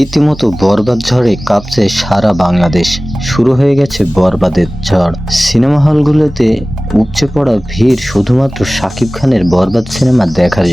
রীতিমতো বরবাদ ঝড়ে কাঁপছে সারা বাংলাদেশ। শুরু হয়ে গেছে বরবাদের ঝড়। সিনেমা হলগুলোতে উপচে পড়া ভিড় শুধুমাত্র শাকিব খানের বরবাদ সিনেমা দেখার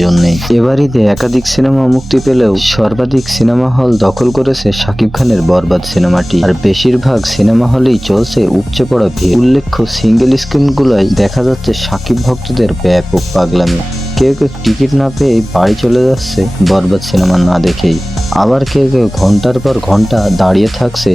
এবার ঈদে একাধিক সিনেমা মুক্তি পেলেও সর্বাধিক সিনেমা হল দখল করেছে শাকিব খানের বরবাদ সিনেমাটি। আর বেশিরভাগ সিনেমা হলেই চলছে উপচে পড়া ভিড়। উল্লেখ্য, সিঙ্গেল স্ক্রিনগুলোয় দেখা যাচ্ছে শাকিব ভক্তদের ব্যাপক পাগলামি। কেউ কেউ টিকিট না পেয়ে বাড়ি চলে যাচ্ছে বরবাদ সিনেমা না দেখেই। আবার কেউ কেউ ঘণ্টার পর ঘণ্টা দাঁড়িয়ে থাকছে,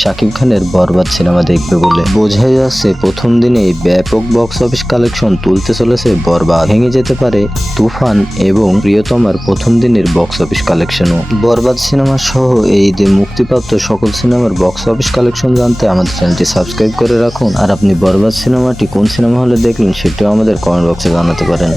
শাকিব খানের বরবাদ সিনেমা দেখবে বলে। বোঝাই যাচ্ছে প্রথম দিনেই ব্যাপক বক্স অফিস কালেকশন তুলতে চলেছে বরবাদ। ভেঙে যেতে পারে তুফান এবং প্রিয়তমার প্রথম দিনের বক্স অফিস কালেকশনও বরবাদ সিনেমা সহ এই ঈদে মুক্তিপ্রাপ্ত সকল সিনেমার বক্স অফিস কালেকশন জানতে আমাদের চ্যানেলটি সাবস্ক্রাইব করে রাখুন। আর আপনি বরবাদ সিনেমাটি কোন সিনেমা হলে দেখলেন সেটিও আমাদের কমেন্ট বক্সে জানাতে পারেন।